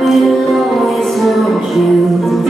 will always hold you.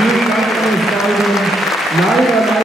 Vielen Dank, meine Leider